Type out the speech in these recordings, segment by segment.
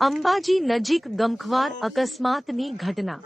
અંબાજી નજીક ગમખવાર અકસ્માતની ઘટના.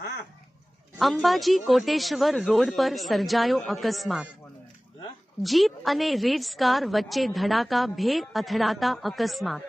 અંબાજી કોટેશ્વર રોડ પર સર્જાયો અકસ્માત. જીપ અને રેડ્સ કાર વચ્ચે ધડાકા ભેર અથડાતા અકસ્માત.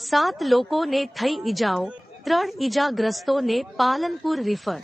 સાત લોકોને થઈ ઈજાઓ ત્રણ ઈજાગ્રસ્તોને પાલનપુર રિફર.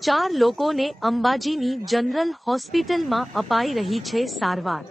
ચાર લોકોને અંબાજીની જનરલ હોસ્પિટલમાં અપાઈ રહી છે સારવાર.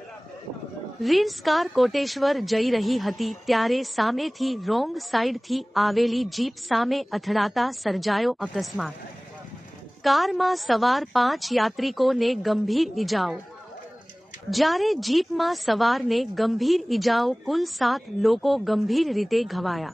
રીડ્સ કાર કોટેશ્વર જઈ રહી હતી ત્યારે સામેથી રોંગ સાઈડથી આવેલી જીપ સામે અથડાતા સર્જાયો અકસ્માત. કારમાં સવાર પાંચ યાત્રિકોને ગંભીર ઈજાઓ. જ્યારે જીપમાં સવારને ગંભીર ઈજાઓ કુલ સાત લોકો ગંભીર રીતે ઘવાયા.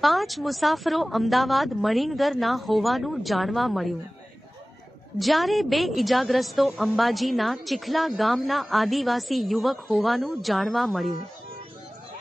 પાંચ મુસાફરો અમદાવાદ, મણિનગરના હોવાનું જાણવા મળ્યું. જ્યારે બે ઇજાગ્રસ્તો અંબાજીના ચીખલા ગામના આદિવાસી યુવક હોવાનું જાણવા મળ્યું.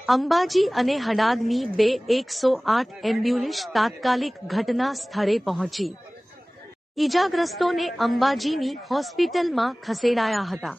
અંબાજી અને હડાદની બે એકસો આઠ એમ્બ્યુલન્સ તાત્કાલિક ઘટના સ્થળે પહોંચી. ઈજાગ્રસ્તોને અંબાજીની હોસ્પિટલમાં ખસેડાયા હતા.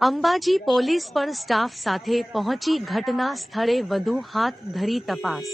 અંબાજી પોલીસ પણ સ્ટાફ સાથે પહોંચી ઘટના સ્થળે વધુ હાથ ધરી તપાસ.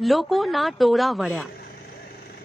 લોકોના ટોળા વળ્યા.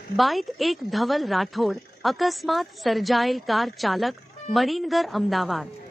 બાઇક એક ધવલ રાઠોડ અકસ્માત સર્જાયેલ કાર ચાલક મણિનગર અમદાવાદ.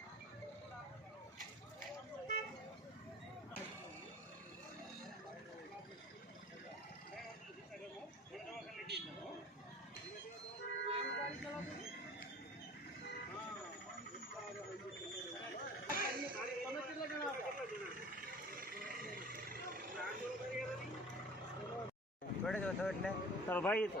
ઘડે હતો એટલે તારો ભાઈ તો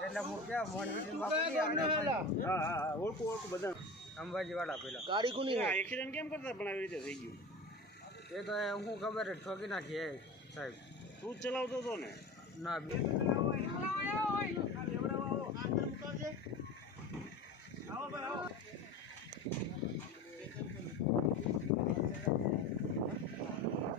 એટલે હું ક્યાં મોનવીમાં હા હા હા ઓળખું ઓળખું બધા. અંબાજી વાળા પેલા. ગાડી કોની એક્સિડન્ટ કેમ કરતા પણ આવી રીતે થઈ ગયું? એ તો એ હું ખબર ઠોકી નાખી સાહેબ. તું જ ચલાવતો હતો ને? ના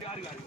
गाड़ी गाड़ी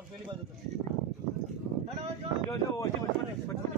पहली बात जो जो वैसे बचपन है बचपन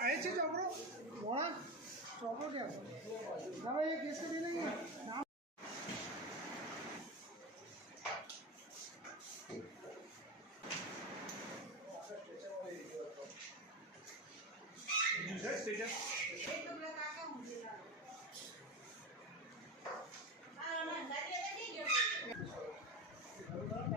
आहे છે ચોપડો. મોણા ચોપડો ક્યાં ના એ કેસ કરી લઈએ નામ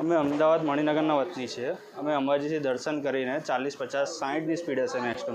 અમે અમદાવાદ મણિનગરના વતની છીએ. અમે અંબાજીથી દર્શન કરીને ચાલીસ, પચાસ સાઠની સ્પીડ હશે નેક્સ્ટ ટુ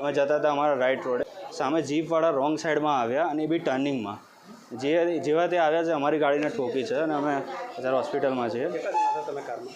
અમે જતા હતા અમારા રાઈટ રોડે સામે જીપવાળા રોંગ સાઈડમાં આવ્યા અને એ બી ટર્નિંગમાં જે, જેવા તે આવ્યા છે, અમારી ગાડીને ઠોકી છે અને અમે અત્યારે હોસ્પિટલમાં છીએ.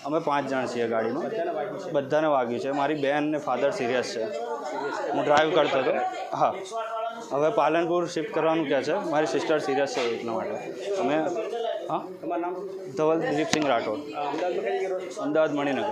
અમે પાંચ જણ છીએ ગાડીમાં. બધાને વાગ્યું છે. મારી બેન ને ફાધર સિરિયસ છે. હું ડ્રાઈવ કરતો હતો. હા. હવે પાલનપુર શિફ્ટ કરવાનું કહે છે. મારી સિસ્ટર સિરિયસ છે એટલા માટે. અમે હા? ધવલ દિલીપસિંહ રાઠોડ. અમદાવાદ મણિનગર.